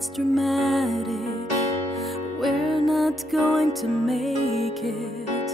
It's dramatic. We're not going to make it.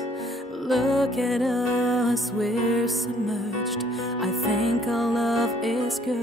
Look at us, we're submerged. I think our love is cursed.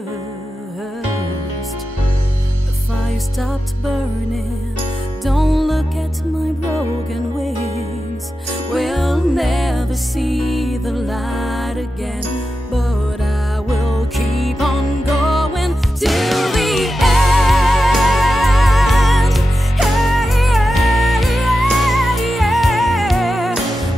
The fire stopped burning. Don't look at my broken wings. We'll never see the light again.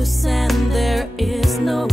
the sand there is no